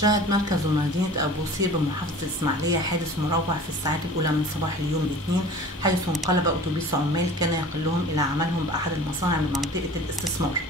شهد مركز ومدينة أبو سير بمحافظة الإسماعيلية حادث مروع في الساعات الأولى من صباح اليوم الاثنين حيث انقلب أتوبيس عمال كان يقلهم إلى عملهم بأحد المصانع بمنطقة الاستثمار.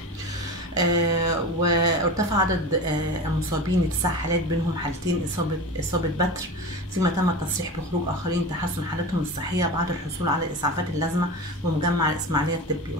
وارتفع عدد آه المصابين لتسع حالات بينهم حالتين إصابة إصابة بتر فيما تم التصريح بخروج آخرين تحسن حالتهم الصحية بعد الحصول على الإسعافات اللازمة بمجمع الإسماعيلية الطبي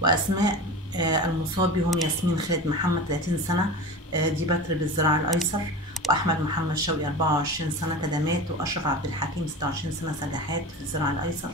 وأسماء آه المصابي هم ياسمين خالد محمد 30 سنة دي بتر بالذراع الأيسر وأحمد محمد شوقي 24 سنة كدمات وأشرف عبد الحكيم 26 سنة سجاحات في الذراع الأيسر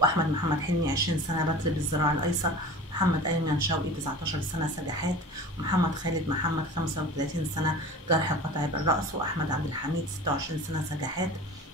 وأحمد محمد حلمي 20 سنة بتر بالذراع الأيسر محمد أيمن شوقي 19 سنة سجاحات ومحمد خالد محمد 35 سنة جرح قطع بالرأس. وأحمد عبد الحميد 26 سنة سجاحات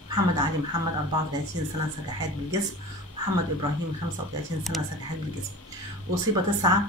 محمد علي محمد 34 سنة سجاحات بالجسم. محمد إبراهيم 35 سنة سجاحات بالجسم. أصيب تسعة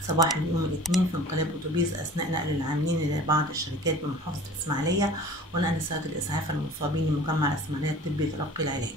صباح اليوم الاثنين في انقلاب أتوبيس أثناء نقل العاملين لبعض الشركات بمحافظة الاسماعيليه ونقل سياره الإسعاف المصابين لمجمع الاسماعيليه الطبي لتلقي العلاج.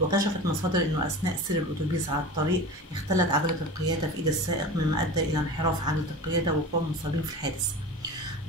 وكشفت مصادر إنه أثناء سير الاتوبيس على الطريق اختلت عجلة القيادة في إيد السائق مما أدى إلى انحراف عجلة القيادة ووقوع مصابين في الحادث.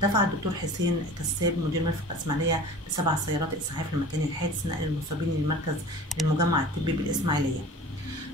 دفع الدكتور حسين كساب مدير مرفق الاسماعيليه بسبع سيارات إسعاف لمكان الحادث نقل المصابين للمركز للمجمع الطبي بالإسماعيلية.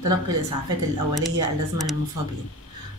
تلقي الإسعافات الأولية اللازمة للمصابين.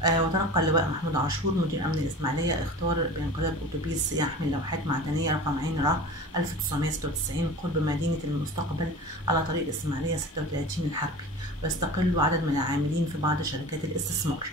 آه وتلقى اللواء محمود عاشور مدير أمن الإسماعيلية اختار بانقلاب اتوبيس يحمل لوحات معدنية رقم عين را 1996 قرب مدينة المستقبل على طريق الاسماعيليه 36 الحربي ويستقل عدد من العاملين في بعض شركات الاستثمار.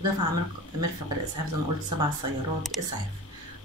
ودفع مرفق الاسعاف زي ما قلت سبع سيارات إسعاف.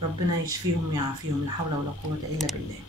ربنا يشفيهم ويعافيهم لا حول ولا قوة إلا بالله.